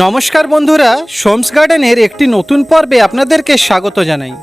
নমস্কার বন্ধুরা, সোমস গার্ডেনের একটি নতুন পর্বে আপনাদেরকে স্বাগত জানাই।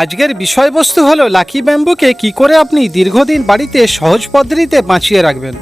আজকের বিষয়বস্তু হলো লাকি ব্যাম্বুকে কি করে আপনি দীর্ঘদিন বাড়িতে সহজ পদ্ধতিতে বাঁচিয়ে রাখবেন।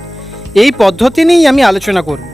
এই পদ্ধতি নিয়েই আমি আলোচনা করব।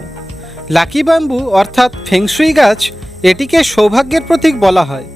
লাকি ব্যাম্বু অর্থাৎ ফেংসুই গাছ, এটিকে সৌভাগ্যের প্রতীক বলা হয়।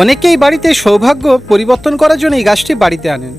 অনেকেই বাড়িতে সৌভাগ্য পরিবর্তন করার জন্য এই গাছটি বাড়িতে আনেন।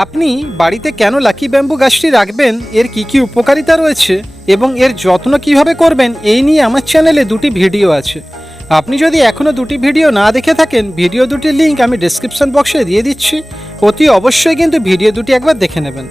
আপনি বাড়িতে কেন লাকি ব্যাম্বু গাছটি রাখবেন? এর কি কি উপকারিতা রয়েছে? এবং এর যত্ন কীভাবে করবেন? এই নিয়ে আমার চ্যানেলে দুটি ভিডিও আছে। আপনি যদি এখনও দুটি ভিডিও না দেখে থাকেন, ভিডিও দুটির লিঙ্ক আমি ডেসক্রিপশন বক্সে দিয়ে দিচ্ছি। অতি অবশ্যই কিন্তু ভিডিও দুটি একবার দেখে নেবেন।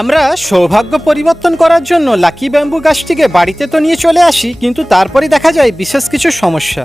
আমরা সৌভাগ্য পরিবর্তন করার জন্য লাকি ব্যাম্বু গাছটিকে বাড়িতে তো নিয়ে চলে আসি, কিন্তু তারপরে দেখা যায় বিশেষ কিছু সমস্যা।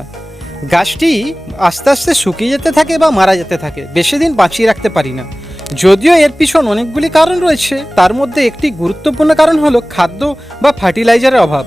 গাছটি আস্তে আস্তে শুকিয়ে যেতে থাকে বা মারা যেতে থাকে, বেশি দিন বাঁচিয়ে রাখতে পারি না। যদিও এর পিছন অনেকগুলি কারণ রয়েছে, তার মধ্যে একটি গুরুত্বপূর্ণ কারণ হলো খাদ্য বা ফার্টিলাইজারের অভাব।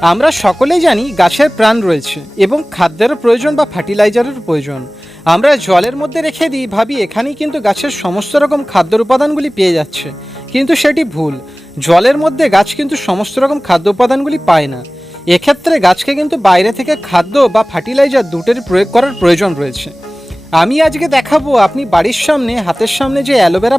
আমরা সকলেই জানি গাছের প্রাণ রয়েছে এবং খাদ্যেরও প্রয়োজন বা ফার্টিলাইজারের প্রয়োজন। আমরা জলের মধ্যে রেখে দিই, ভাবি এখানেই কিন্তু গাছের সমস্ত রকম খাদ্যের উপাদানগুলি পেয়ে যাচ্ছে। কিন্তু সেটি ভুল। জলের মধ্যে গাছ কিন্তু সমস্ত রকম খাদ্য উপাদানগুলি পায় না। এক্ষেত্রে গাছকে কিন্তু বাইরে থেকে খাদ্য বা ফার্টিলাইজার দুটোর প্রয়োগ করার প্রয়োজন রয়েছে। আমি আজকে দেখাবো, আপনি বাড়ির সামনে, হাতের সামনে যে অ্যালোভেরা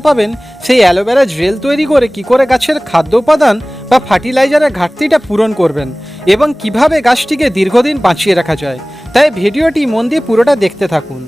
পাবেন, সেই অ্যালোভেরা জেল তৈরি করে কি করে গাছের খাদ্য উপাদান বা ফার্টিলাইজারের ঘাটতিটা পূরণ করবেন এবং কীভাবে গাছটিকে দীর্ঘদিন বাঁচিয়ে রাখা যায়। তাই ভিডিওটি মন দিয়ে পুরোটা দেখতে থাকুন।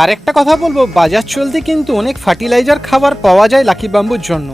আর একটা কথা বলব, বাজার চলতে কিন্তু অনেক ফার্টিলাইজার খাবার পাওয়া যায় লাকি বাম্বুর জন্য।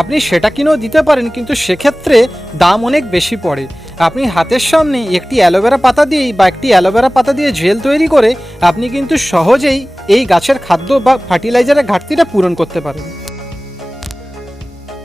আপনি সেটা কিনেও দিতে পারেন, কিন্তু সেক্ষেত্রে দাম অনেক বেশি পড়ে। আপনি হাতের সামনে একটি অ্যালোভেরা পাতা দিয়েই বা একটি অ্যালোভেরা পাতা দিয়ে জেল তৈরি করে আপনি কিন্তু সহজেই এই গাছের খাদ্য বা ফার্টিলাইজারের ঘাটতিটা পূরণ করতে পারেন।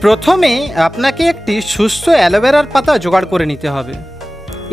প্রথমে আপনাকে একটি সুস্থ অ্যালোভেরার পাতা জোগাড় করে নিতে হবে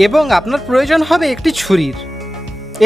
এবং আপনার প্রয়োজন হবে একটি ছুরির।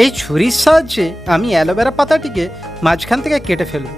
এই ছুরির সাহায্যে আমি অ্যালোভেরা পাতাটিকে মাঝখান থেকে কেটে ফেলব।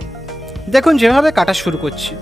দেখুন যেভাবে কাটা শুরু করছি,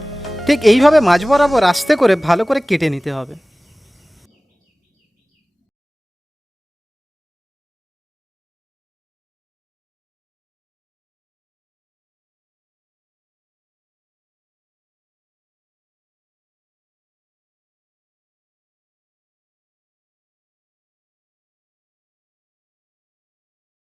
ঠিক এইভাবে মাঝ বরাবর আস্তে করে ভালো করে কেটে নিতে হবে।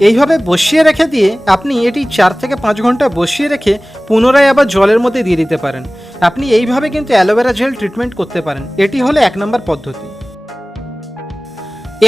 এইভাবে বসিয়ে রেখে দিয়ে আপনি এটি চার থেকে পাঁচ ঘণ্টা বসিয়ে রেখে পুনরায় আবার জলের মধ্যে দিয়ে দিতে পারেন। আপনি এইভাবে কিন্তু অ্যালোভেরা জেল ট্রিটমেন্ট করতে পারেন। এটি হলো এক নম্বর পদ্ধতি।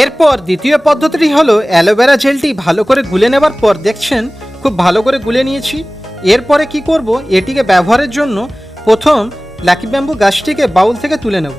এরপর দ্বিতীয় পদ্ধতিটি হলো অ্যালোভেরা জেলটি ভালো করে গুলে নেবার পর দেখছেন, খুব ভালো করে গুলে নিয়েছি। এরপরে কি করব? এটিকে ব্যবহারের জন্য প্রথম লাকি ব্যাম্বু গাছটিকে বাউল থেকে তুলে নেব।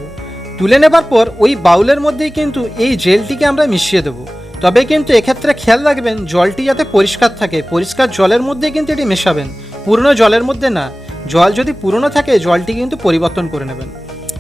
তুলে নেবার পর ওই বাউলের মধ্যেই কিন্তু এই জেলটিকে আমরা মিশিয়ে দেবো। তবে কিন্তু এক্ষেত্রে খেয়াল রাখবেন, জলটি যাতে পরিষ্কার থাকে। পরিষ্কার জলের মধ্যে কিন্তু এটি মেশাবেন, পুরনো জলের মধ্যে না। জল যদি পুরনো থাকে, জলটি কিন্তু পরিবর্তন করে নেবেন।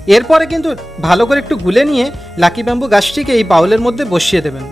এরপরে কিন্তু ভালো করে একটু গুলে নিয়ে লাকি ব্যাম্বু গাছটিকে এই বাউলের মধ্যে বসিয়ে দেবেন।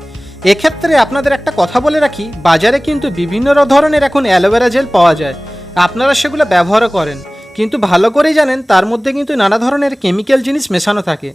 এক্ষেত্রে আপনাদের একটা কথা বলে রাখি, বাজারে কিন্তু বিভিন্ন ধরনের এখন অ্যালোভেরা জেল পাওয়া যায়। আপনারা সেগুলো ব্যবহারও করেন। কিন্তু ভালো করেই জানেন, তার মধ্যে কিন্তু নানা ধরনের কেমিক্যাল জিনিস মেশানো থাকে।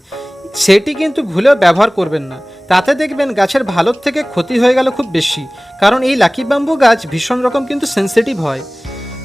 সেটি কিন্তু ভুলেও ব্যবহার করবেন না। তাতে দেখবেন গাছের ভালোর থেকে ক্ষতি হয়ে গেল খুব বেশি। কারণ এই লাকি বাম্বু গাছ ভীষণ রকম কিন্তু সেন্সিটিভ হয়।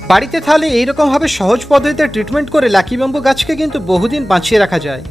বাড়িতে তাহলে এইরকমভাবে সহজ পদ্ধতিতে ট্রিটমেন্ট করে লাকি বাম্বু গাছকে কিন্তু বহুদিন বাঁচিয়ে রাখা যায়।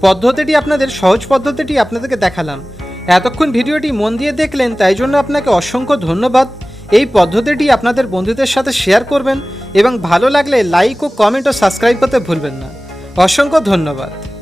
পদ্ধতিটি আপনাদের, সহজ পদ্ধতিটি আপনাদেরকে দেখালাম। এতক্ষণ ভিডিওটি মন দিয়ে দেখলেন, তাই জন্য আপনাকে অসংখ্য ধন্যবাদ। এই পদ্ধতিটি আপনাদের বন্ধুদের সাথে শেয়ার করবেন এবং ভালো লাগলে লাইক ও কমেন্ট ও সাবস্ক্রাইব করতে ভুলবেন না। অসংখ্য ধন্যবাদ।